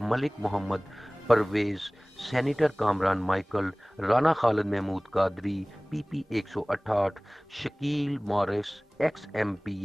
Malik Muhammad Pervaiz senator Kamran Michael Rana Khalid Mehmood Qadri P P एक सौ अठाठ Shakeel Morris ex M P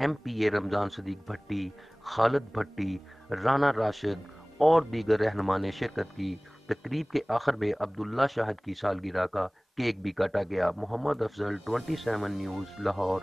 M P A Ramzan Sadiq Bhatti Khalid Bhatti Rana Rashid और दीगर रहनमा ने शिरकत की। तकरीब के आखिर में अब्दुल्ला शाहिद की सालगिरह का केक भी काटा गया। मोहम्मद अफजल 27 न्यूज़, लाहौर।